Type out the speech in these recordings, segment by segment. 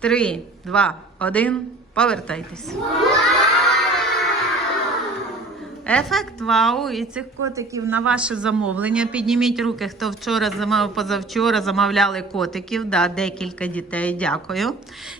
три, два, один. Повертайтесь. Ефект вау і цих котиків на ваше замовлення. Підніміть руки, хто вчора замов, позавчора замовляли котиків. Да, декілька дітей. Дякую.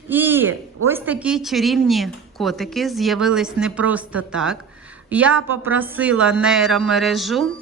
І ось такі чарівні котики з'явились не просто так. Я попросила нейромережу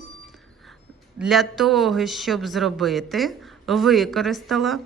для того, щоб зробити, використала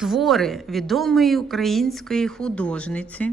твори відомої української художниці,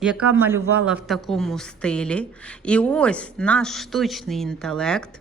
яка малювала в такому стилі. І ось наш штучний інтелект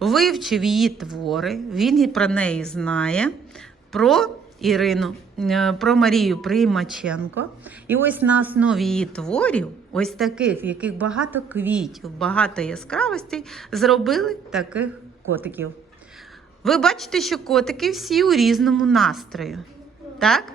вивчив її твори, він і про неї знає. Про Ірину, е, про Марію Приймаченко. І ось на основі її творів, ось таких, яких багато квітів, багато яскравостей, зробили таких котиків. Ви бачите, що котики всі у різному настрою. Так?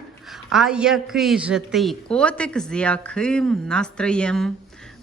А який же ти котик з яким настроєм?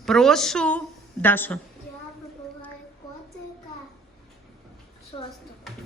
Прошу, Дашо. Я вибираю котика шостого.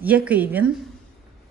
Який він?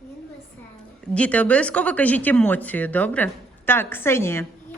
Він веселий. Діти, обов'язково кажіть емоцію, добре? Так, Ксенія. Я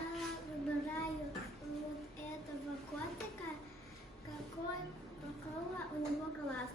выбираю вот этого котика, какой, у него глаз.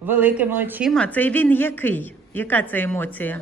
Великими очима. Це він який? Яка це емоція?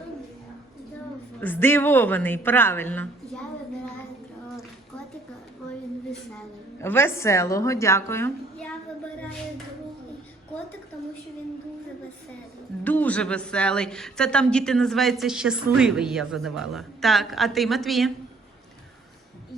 Здивований, правильно. Я вибираю про котика, бо він веселий. Веселого, дякую. Я вибираю другий котик, тому що він дуже веселий. Дуже веселий. Це там діти називаються щасливий, я задавала. Так, а ти, Матвій?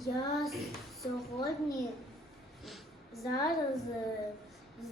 Я сьогодні зараз е,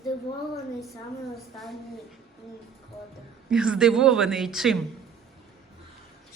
здивований саме останній м, котик. Здивований чим?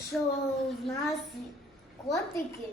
Що в нас котики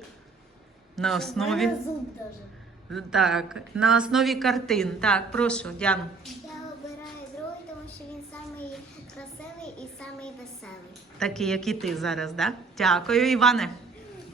На основі. зуб даже. Так, на основі картин. Так, прошу, Діана. Я обираю другий, тому що він самий красивий і самий веселий. Такий, як і ти зараз, так? Дякую, Іване.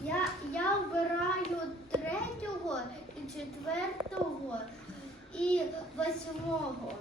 Я, я обираю третього, і четвертого і восьмого.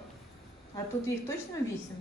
А тут їх точно вісім?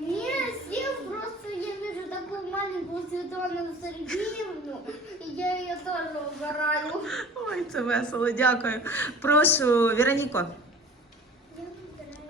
Ні, сів просто я вижу таку маленьку Світлану Сергіївну, і я її теж обираю. Ой, це весело, дякую. Прошу, Вероніко, Я вибираю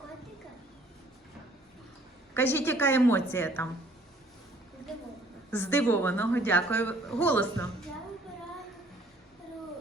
котика кажіть, яка емоція там? здивованого. Здивованого, дякую. Голосно. Я вибираю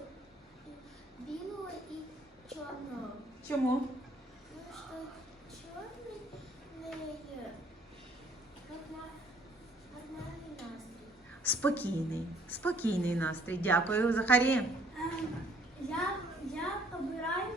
білого і чорного. Чому? Тому що чорний не є нормальний настрій. Спокійний, спокійний настрій. Дякую, Захарія. Ем, Я, я обираю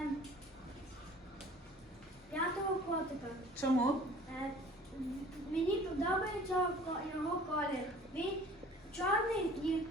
ем, п'ятого котика. Чому? Е, Мені подобається його колір. Він чорний і,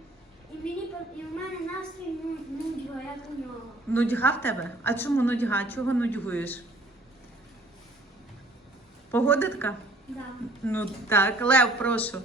і мені і в мене настрій ну, нудьга, як у нього. Нудьга в тебе? А чому нудьга? Чого нудьгуєш? Погодитка? Да. Ну так, Лев, прошу.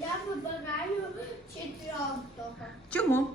Я вибираю четвертого, Чому?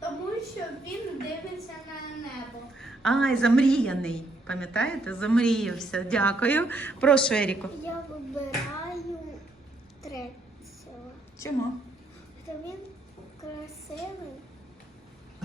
тому що він дивиться на небо. Ай, замріяний. Пам'ятаєте? Замріявся. Дякую. Прошу, Еріко. Я вибираю третього. Чому? То він красивий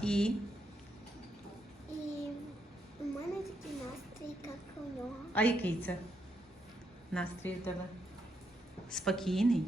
І і у мене такий настрій, як у нього. а який це настрій у тебе? Спокійний.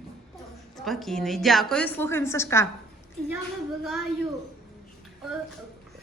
Спокійний. Дякую. Слухаємо Сашка. Я вибираю е,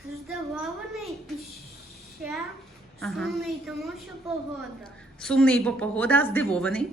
здивований і ще Ага. сумний, тому що погода. Сумний, бо погода, а здивований.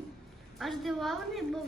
А здивований, бо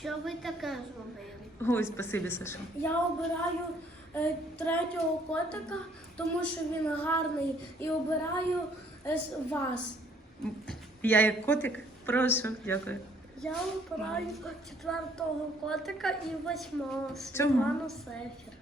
що ви таке зробили? Ой, спасибі, Саша. Я обираю е, третього котика, тому що він гарний, і обираю е, вас. Я як котик. Прошу, дякую. Я обираю четвертого котика і восьмого? Світлану Сефір.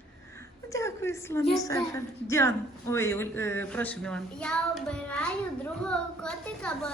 Дякую, Слану Яка? Сефер. Діан. Ой, е, прошу, Мілан. Я обираю другого котика, бо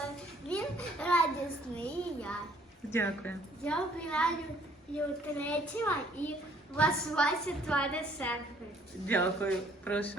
він радісний і я. Дякую. Я обираю третього і восьма Світлани Серфи. Дякую, прошу.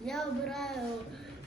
Я обираю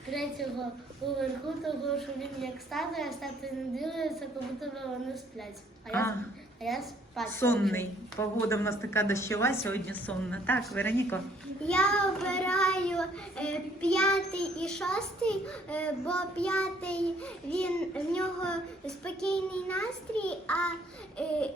третього уверху, того, що він як статуя, а статуї не дивляться, як будто вони сплять. А я, А. А я спати. Сонний. Погода в нас така дощова, сьогодні сонна. Так, Вероніко. Я обираю е, п'ятий і шостий, е, бо п'ятий він в нього спокійний настрій, а, е,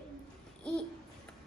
і,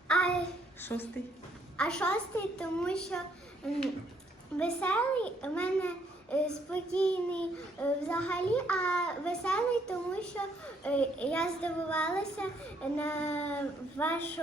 а, Шостий. а шостий, тому що м, веселий у мене е, спокійний е, взагалі, а веселий, тому що е, я здивувалася на вашу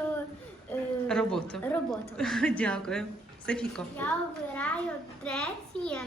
е, Роботу. роботу. Дякую. Софіко. Я обираю третє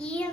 і,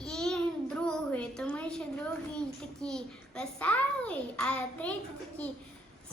і другий, тому що другий такий веселий, а третій такий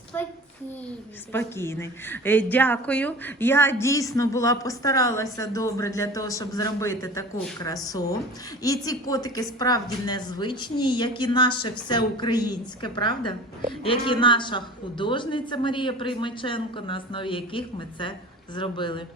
спокійний. Спокійний. Е, Дякую. Я дійсно була постаралася добре для того, щоб зробити таку красу. І ці котики справді незвичні, як і наше все українське, правда? Як і наша художниця Марія Приймаченко, на основі яких ми це зробили.